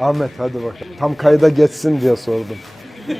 Ahmet hadi bakalım. Tam kayda geçsin diye sordum.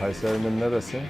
Kayseri'nin neresi?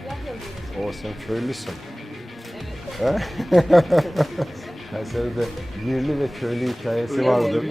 O sen köylüsün. He? Kayseri'de yerli ve köylü hikayesi vardır.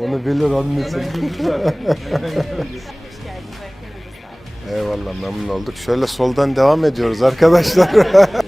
Onu bilir onun için. Eyvallah memnun olduk. Şöyle soldan devam ediyoruz arkadaşlar.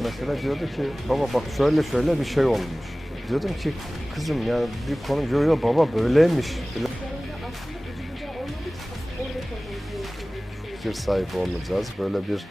Mesela diyordu ki baba bak şöyle şöyle bir şey olmuş. Diyordum ki kızım ya bir konu yo yo baba böyleymiş. Fikir sahibi olacağız. Böyle bir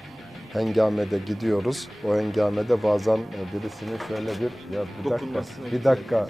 hengamede gidiyoruz. O hengamede bazen e, birisinin şöyle bir ya bir dakika bir dakika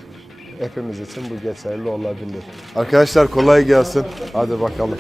hepimiz için bu geçerli olabilir. Arkadaşlar kolay gelsin. Hadi bakalım.